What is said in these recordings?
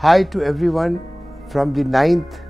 Hi to everyone from the 9th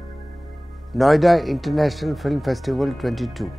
Noida International Film Festival 22.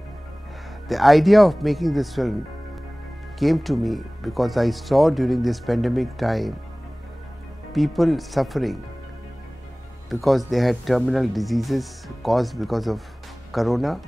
The idea of making this film came to me because I saw during this pandemic time people suffering because they had terminal diseases caused because of corona.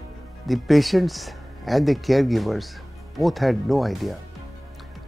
The patients and the caregivers both had no idea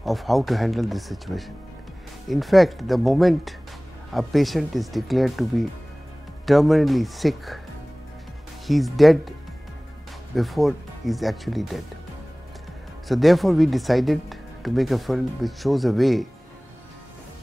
of how to handle this situation. In fact, the moment a patient is declared to be terminally sick, he is dead before he is actually dead. So, therefore, we decided to make a film which shows a way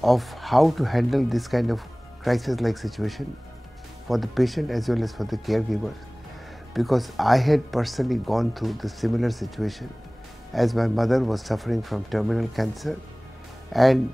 of how to handle this kind of crisis like situation for the patient as well as for the caregivers because I had personally gone through the similar situation as my mother was suffering from terminal cancer and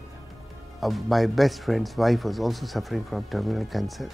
uh, my best friend's wife was also suffering from terminal cancer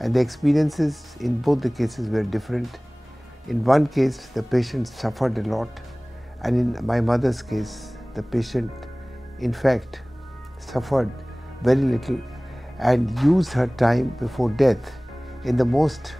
and the experiences in both the cases were different. In one case the patient suffered a lot and in my mother's case the patient in fact suffered very little and used her time before death in the most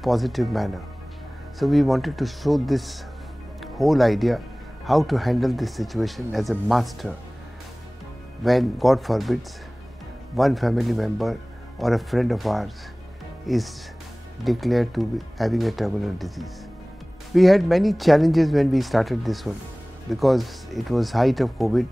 positive manner. So we wanted to show this whole idea how to handle this situation as a master when God forbids one family member or a friend of ours is declared to be having a terminal disease. We had many challenges when we started this one because it was height of COVID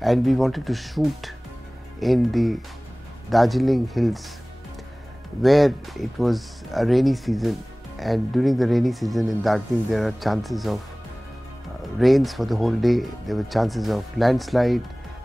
and we wanted to shoot in the Darjeeling Hills where it was a rainy season and during the rainy season in Darjeeling there are chances of uh, rains for the whole day, there were chances of landslide,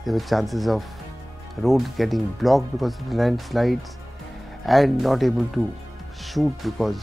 there were chances of road getting blocked because of the landslides and not able to shoot because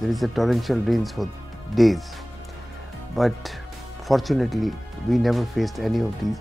there is a torrential rains for days. But fortunately we never faced any of these.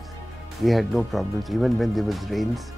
We had no problems even when there was rains.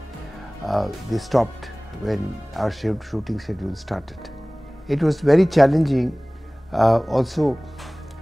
Uh, they stopped when our shooting schedule started. It was very challenging uh, also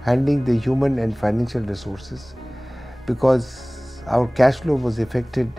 handling the human and financial resources because our cash flow was affected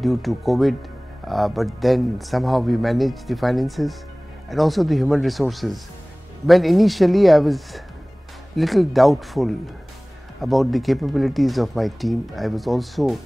due to COVID, uh, but then somehow we managed the finances and also the human resources. When initially I was little doubtful about the capabilities of my team, I was also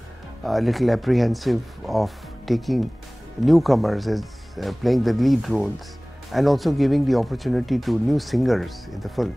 a little apprehensive of taking newcomers as uh, playing the lead roles and also giving the opportunity to new singers in the film.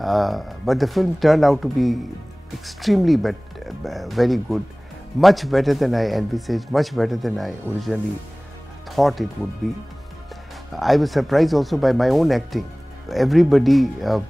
Uh, but the film turned out to be extremely bet, very good, much better than I envisaged, much better than I originally thought it would be. I was surprised also by my own acting. Everybody uh,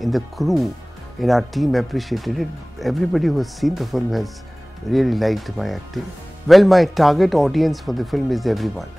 in the crew, in our team appreciated it. Everybody who has seen the film has really liked my acting. Well, my target audience for the film is everyone.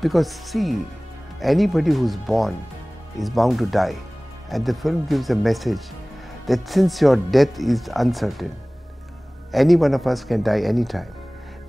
Because see, anybody who's born is bound to die. And the film gives a message that since your death is uncertain, any one of us can die anytime.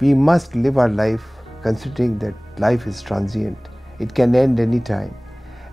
We must live our life considering that life is transient. It can end anytime.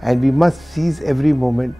And we must seize every moment,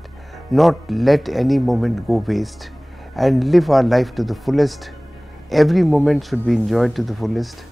not let any moment go waste, and live our life to the fullest. Every moment should be enjoyed to the fullest,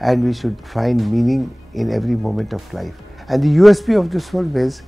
and we should find meaning in every moment of life. And the USP of this film is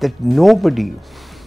that nobody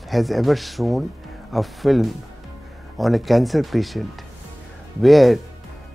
has ever shown a film on a cancer patient where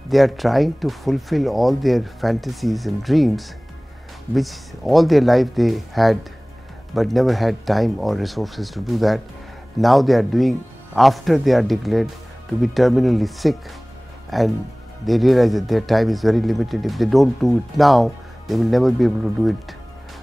they are trying to fulfill all their fantasies and dreams which all their life they had but never had time or resources to do that. Now they are doing after they are declared to be terminally sick and they realize that their time is very limited. If they don't do it now, they will never be able to do it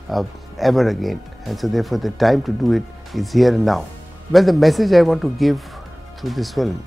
uh, ever again. And so therefore the time to do it is here and now. Well, the message I want to give through this film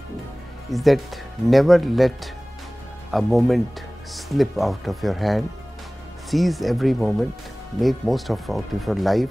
is that never let a moment slip out of your hand. Seize every moment, make most of out of your life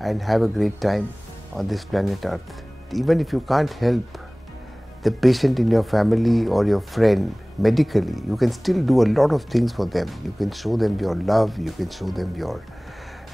and have a great time on this planet Earth. Even if you can't help the patient in your family or your friend medically, you can still do a lot of things for them. You can show them your love, you can show them your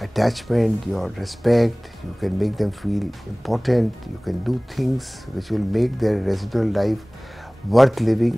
attachment, your respect, you can make them feel important, you can do things which will make their residual life worth living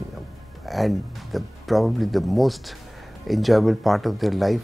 and the, probably the most enjoyable part of their life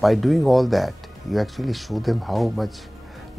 by doing all that, you actually show them how much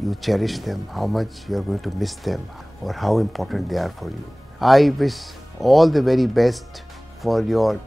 you cherish them, how much you are going to miss them, or how important they are for you. I wish all the very best for your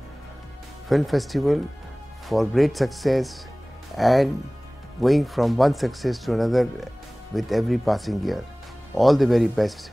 film festival, for great success, and going from one success to another with every passing year. All the very best.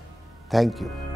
Thank you.